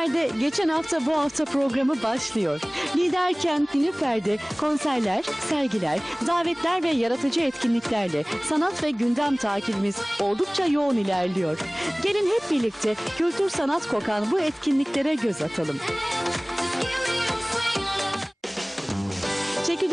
Nilüfer'de geçen hafta bu hafta programı başlıyor. Lider Kent Nilüfer'de konserler, sergiler, davetler ve yaratıcı etkinliklerle sanat ve gündem takibimiz oldukça yoğun ilerliyor. Gelin hep birlikte kültür sanat kokan bu etkinliklere göz atalım.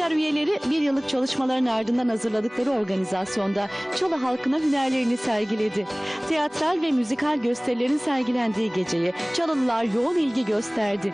Çeküder üyeleri bir yıllık çalışmaların ardından hazırladıkları organizasyonda Çalı halkına hünerlerini sergiledi. Teatral ve müzikal gösterilerin sergilendiği geceye Çalılılar yoğun ilgi gösterdi.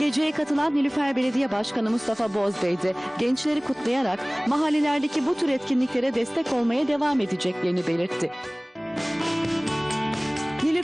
Geceye katılan Nilüfer Belediye Başkanı Mustafa Bozbey gençleri kutlayarak mahallelerdeki bu tür etkinliklere destek olmaya devam edeceklerini belirtti.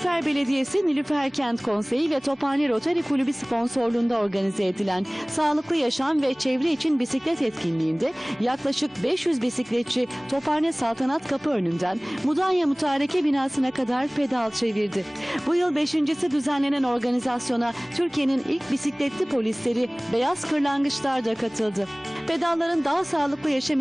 Nilüfer Belediyesi, Nilüfer Kent Konseyi ve Tophane Rotary Kulübü sponsorluğunda organize edilen Sağlıklı Yaşam ve Çevre için Bisiklet etkinliğinde yaklaşık 500 bisikletçi Tophane Saltanat Kapı önünden Mudanya Mutareke binasına kadar pedal çevirdi. Bu yıl beşincisi düzenlenen organizasyona Türkiye'nin ilk bisikletli polisleri Beyaz Kırlangıçlar da katıldı. Pedalların daha sağlıklı yaşam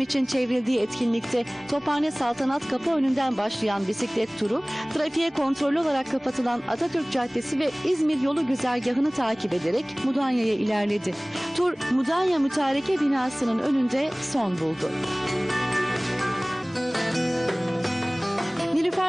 için çevrildiği etkinlikte Tophane Saltanat Kapı önünden başlayan bisiklet turu, trafiğe kontrollü olarak kapatılan Atatürk Caddesi ve İzmir yolu güzergahını takip ederek Mudanya'ya ilerledi. Tur Mudanya Mütareke binasının önünde son buldu.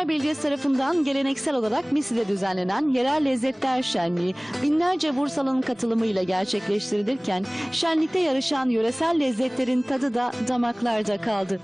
Nilüfer Belediyesi tarafından geleneksel olarak Misi'de düzenlenen Yerel Lezzetler Şenliği binlerce Bursalı'nın katılımıyla gerçekleştirilirken şenlikte yarışan yöresel lezzetlerin tadı da damaklarda kaldı.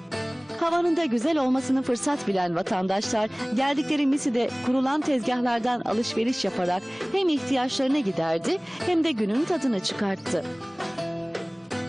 Havanın da güzel olmasını fırsat bilen vatandaşlar geldikleri Misi'de kurulan tezgahlardan alışveriş yaparak hem ihtiyaçlarını giderdi hem de günün tadını çıkarttı.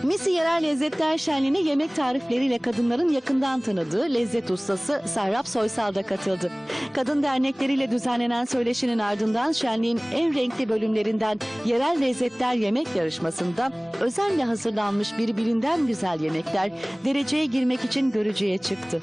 Misi Yerel Lezzetler Şenliği'ne yemek tarifleriyle kadınların yakından tanıdığı lezzet ustası Serrap Soysal da katıldı. Kadın dernekleriyle düzenlenen söyleşinin ardından şenliğin en renkli bölümlerinden Yerel Lezzetler Yemek Yarışması'nda özenle hazırlanmış birbirinden güzel yemekler dereceye girmek için görücüye çıktı.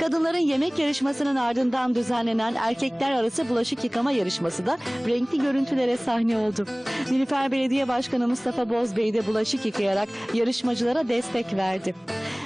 Kadınların yemek yarışmasının ardından düzenlenen erkekler arası bulaşık yıkama yarışması da renkli görüntülere sahne oldu. Nilüfer Belediye Başkanı Mustafa Bozbey de bulaşık yıkayarak yarışmacılara destek verdi.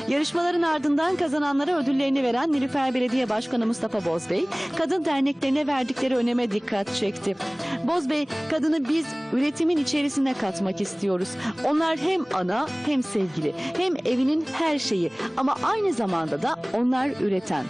Yarışmaların ardından kazananlara ödüllerini veren Nilüfer Belediye Başkanı Mustafa Bozbey, kadın derneklerine verdikleri öneme dikkat çekti. Bozbey, kadını biz üretimin içerisine katmak istiyoruz. Onlar hem ana hem sevgili, hem evinin her şeyi ama aynı zamanda da onlar üreten.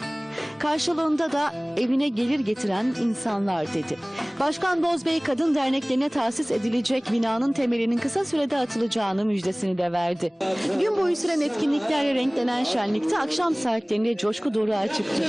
Karşılığında da evine gelir getiren insanlar dedi. Başkan Bozbey kadın derneklerine tahsis edilecek binanın temelinin kısa sürede atılacağını müjdesini de verdi. Gün boyu süren etkinliklerle renklenen şenlikte akşam saatlerinde coşku doruğa çıktı.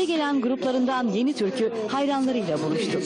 Önde gelen gruplarından Yeni Türkü hayranlarıyla buluştu.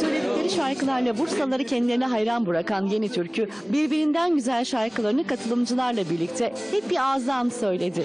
Söyledikleri şarkılarla Bursalıları kendilerine hayran bırakan Yeni Türkü birbirinden güzel şarkılarını katılımcılarla birlikte hep bir ağızdan söyledi.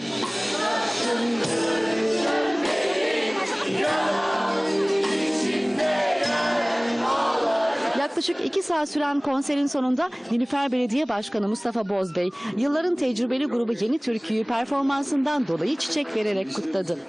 Yaklaşık iki saat süren konserin sonunda Nilüfer Belediye Başkanı Mustafa Bozbey, yılların tecrübeli grubu Yeni Türkü'yü performansından dolayı çiçek vererek kutladı.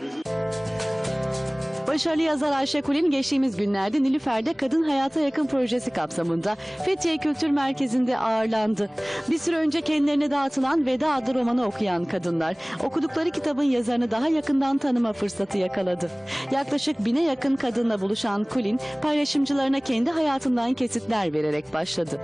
Başarılı yazar Ayşe Kulin geçtiğimiz günlerde Nilüfer'de Kadın Hayata Yakın projesi kapsamında Fethiye Kültür Merkezi'nde ağırlandı. Bir süre önce kendilerine dağıtılan Veda adlı romanı okuyan kadınlar okudukları kitabın yazarını daha yakından tanıma fırsatı yakaladı. Yaklaşık bine yakın kadınla buluşan Kulin paylaşımcılarına kendi hayatından kesitler vererek başladı.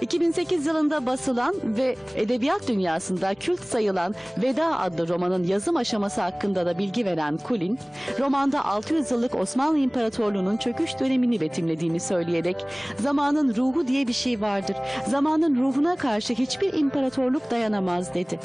2008 yılında basılan ve edebiyat dünyasında kült sayılan Veda adlı romanın yazım aşaması hakkında da bilgi veren Kulin, romanda 600 yıllık Osmanlı İmparatorluğu'nun çöküş dönemini betimlediğini söyleyerek zamanın ruhu diye bir şey vardır. Zamanın ruhuna karşı hiçbir imparatorluk dayanamaz dedi.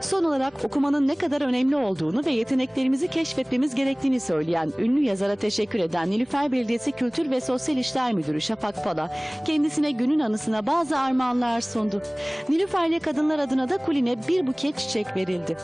Son olarak okumanın ne kadar önemli olduğunu ve yeteneklerimizi keşfetmemiz gerektiğini söyleyen ünlü yazara teşekkür eden Nilüfer Belediyesi Kültür ve Sosyal İşler Müdürü Şafak Pala kendisine günün anısına bazı armağanlar sundu. Nilüfer'le kadınlar adına da Kulin'e bir buket çiçek verildi.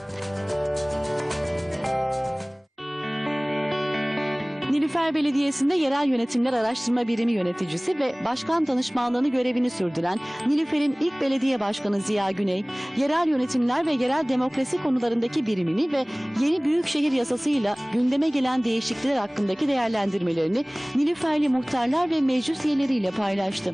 Nilüfer Belediyesi'nde yerel yönetimler araştırma birimi yöneticisi ve başkan danışmanlığını görevini sürdüren Nilüfer'in ilk belediye başkanı Ziya Güney, yerel yönetimler ve yerel demokrasi konularındaki birimini ve yeni büyükşehir yasasıyla gündeme gelen değişiklikler hakkındaki değerlendirmelerini Nilüferli muhtarlar ve meclis üyeleriyle paylaştı.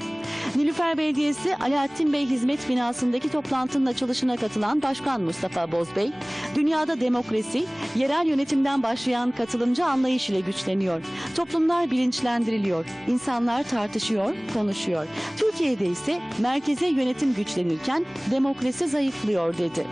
Nilüfer Belediyesi Alaaddin Bey Hizmet Binası'ndaki toplantının açılışına katılan Başkan Mustafa Bozbey, dünyada demokrasi, yerel yönetimden başlayan katılımcı anlayış ile güçleniyor. Toplumlar bilinçlendiriliyor, insanlar tartışıyor, konuşuyor. Türkiye'de ise merkeze yönetim güçlenirken demokrasi zayıflıyor dedi.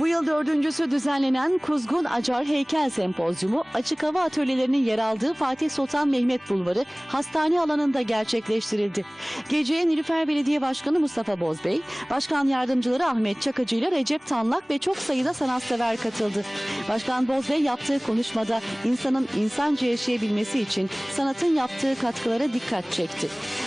Bu yıl dördüncüsü düzenlenen Kuzgun Acar Heykel Sempozyumu açık hava atölyelerinin yer aldığı Fatih Sultan Mehmet Bulvarı hastane alanında gerçekleştirildi. Geceye Nilüfer Belediye Başkanı Mustafa Bozbey, Başkan Yardımcıları Ahmet Çakıcı ile Recep Tanlak ve çok sayıda sanatsever katıldı. Başkan Bozbey yaptığı konuşmada insanın insanca yaşayabilmesi için sanatın yaptığı katkılara dikkat çekti.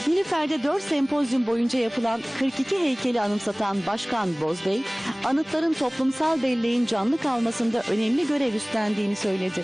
Nilüfer'de 4 sempozyum boyunca yapılan 42 heykeli anımsatan Başkan Bozbey, anıtların toplumsal belleğin canlı kalmasında önemli görev üstlendiğini söyledi.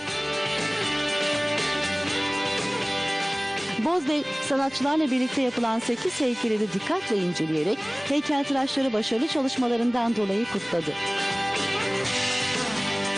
Bozbey, sanatçılarla birlikte yapılan 8 heykeli de dikkatle inceleyerek heykeltıraşları başarılı çalışmalarından dolayı kutladı.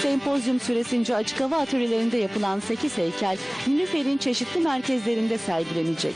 Sempozyum süresince açık hava atölyelerinde yapılan 8 heykel, Nilüfer'in çeşitli merkezlerinde sergilenecek.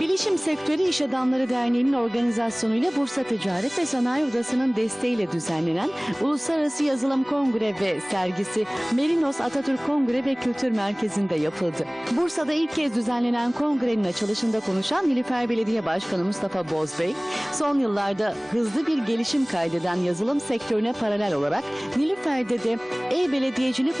Bilişim Sektörü İş Adamları Derneği'nin organizasyonuyla Bursa Ticaret ve Sanayi Odası'nın desteğiyle düzenlenen Uluslararası Yazılım Kongre ve sergisi Merinos Atatürk Kongre ve Kültür Merkezi'nde yapıldı. Bursa'da ilk kez düzenlenen kongrenin açılışında konuşan Nilüfer Belediye Başkanı Mustafa Bozbey, son yıllarda hızlı bir gelişim kaydeden yazılım sektörüne paralel olarak Nilüfer'de de e-belediyecilik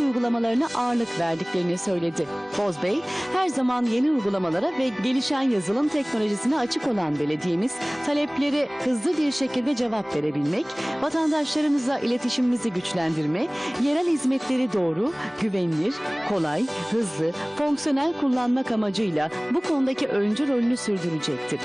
uygulamalarına ağırlık verdiklerini söyledi. Bozbey, her zaman yeni uygulamalara ve gelişen yazılım teknolojisine açık olan belediyemiz, talepleri hızlı bir şekilde cevap verebilmek, vatandaşlarımızla iletişimimizi güçlendirme, yerel hizmetleri doğru, güvenilir, kolay, hızlı, fonksiyonel kullanmak amacıyla bu konudaki öncü rolünü sürdürecektir.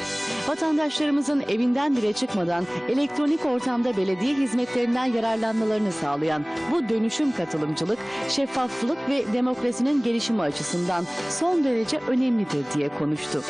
Vatandaşlarımızın evinden bile çıkmadan elektronik ortamda belediye hizmetlerinden yararlanmalarını sağlayan bu dönüşüm katılımcılık, şeffaflık ve demokrasinin gelişimi açısından son derece önemlidir diye konuştu.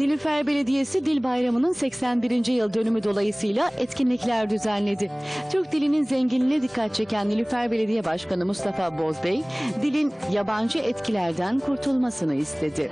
Nilüfer Belediyesi Dil Bayramı'nın 81. yıl dönümü dolayısıyla etkinlikler düzenledi. Türk dilinin zenginliğine dikkat çeken Nilüfer Belediye Başkanı Mustafa Bozbey, dilin yabancı etkilerden kurtulmasını istedi.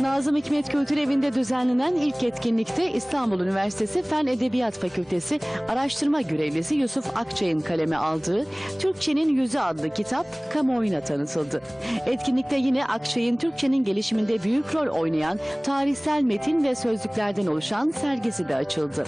Nazım Hikmet Kültür Evi'nde düzenlenen ilk etkinlikte İstanbul Üniversitesi Fen Edebiyat Fakültesi araştırma görevlisi Yusuf Akçay'ın kaleme aldığı Türkçenin Yüzü adlı kitap kamuoyuna tanıtıldı. Etkinlikte yine Akçay'ın Türkçenin gelişiminde büyük rol oynayan tarihsel metin ve sözlüklerden oluşan sergisi de açıldı.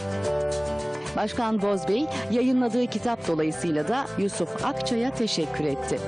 Başkan Bozbey yayınladığı kitap dolayısıyla da Yusuf Akçay'a teşekkür etti.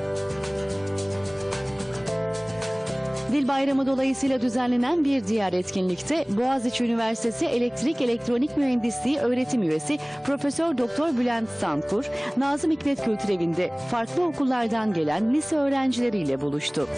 Dil Bayramı dolayısıyla düzenlenen bir diğer etkinlikte Boğaziçi Üniversitesi Elektrik Elektronik Mühendisliği öğretim üyesi Profesör Doktor Bülent Sankur, Nazım Hikmet Kültürevi'nde farklı okullardan gelen lise öğrencileriyle buluştu.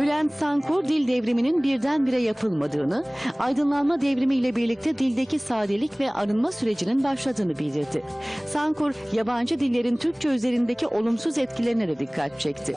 Bülent Sankur dil devriminin birdenbire yapılmadığını, aydınlanma devrimiyle birlikte dildeki sadelik ve arınma sürecinin başladığını bildirdi. Sankur, yabancı dillerin Türkçe üzerindeki olumsuz etkilerine de dikkat çekti.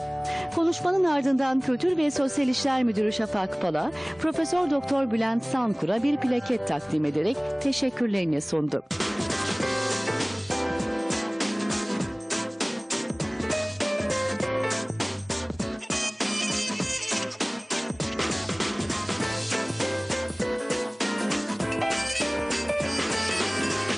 Konuşmanın ardından Kültür ve Sosyal İşler Müdürü Şafak Pala, Profesör Doktor Bülent Sankur'a bir plaket takdim ederek teşekkürlerini sundu.